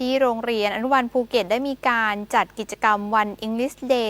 ที่โรงเรียนอนุบาลภูเก็ตได้มีการจัดกิจกรรมวัน English Day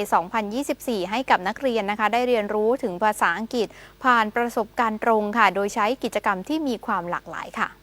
2024 ให้กับนักเรียนนะคะ ได้เรียนรู้ถึงภาษาอังกฤษ ผ่านประสบการณ์ตรงค่ะ โดยใช้กิจกรรมที่มีความหลากหลายค่ะ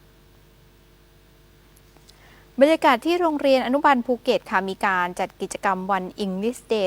บรรยากาศที่โรงเรียนอนุบาลภูเก็ตค่ะมีการจัดกิจกรรมวัน English Day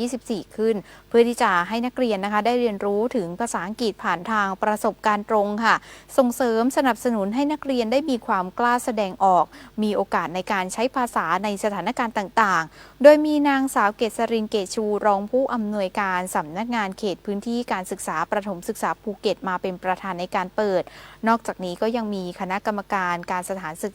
2024 ขึ้น เพื่อที่จะให้นักเรียนนะคะ ได้เรียนรู้ถึงภาษาอังกฤษผ่านทางประสบการณ์ตรงค่ะ ส่งเสริมสนับสนุนให้นักเรียนได้มีความกล้าแสดงออก มีโอกาสในการใช้ภาษาในสถานการณ์ต่างๆ โดยมีนางสาวเกษรินเกตชูรองผู้อำนวยการสำนักงานเขตพื้นที่การศึกษาประถมศึกษาภูเก็ตมาเป็นประธานในการเปิด นอกจากนี้ก็ยังมีคณะกรรมการการสถานศึก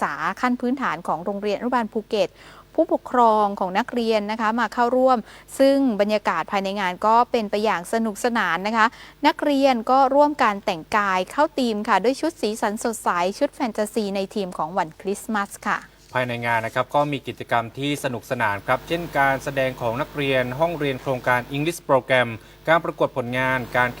ษาขั้นพื้นฐานของโรงเรียนอนุบาลภูเก็ต ผู้ปกครองของนักเรียนนะคะมาเข้าร่วม ซึ่งบรรยากาศภายในงานก็เป็นไปอย่างสนุกสนานนะคะ นักเรียนก็ร่วมการแต่งกายเข้าธีมค่ะ ด้วยชุดสีสันสดใสชุดแฟนตาซีในทีมของวันคริสต์มาสค่ะ ภายในงานนะครับก็มีกิจกรรมที่สนุกสนานครับ เช่นการแสดงของนักเรียนห้องเรียนโครงการ English Program การประกวดผลงาน การแ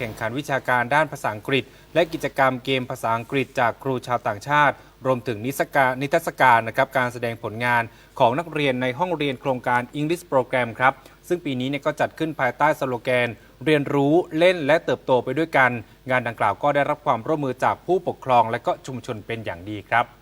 ข่งขันวิชาการด้านภาษาอังกฤษ และกิจกรรมเกมภาษาอังกฤษจากครูชาวต่างชาติ รวมถึงนิทรรศการนิทรรศการนะครับการแสดงผลงานของนักเรียนในห้องเรียนโครงการ English Program ครับซึ่งปีนี้เนี่ยก็จัดขึ้นภายใต้สโลแกน เรียนรู้เล่นและเติบโตไปด้วยกัน งานดังกล่าวก็ได้รับความร่วมมือจากผู้ปกครอง และก็ชุมชนเป็นอย่างดีครับ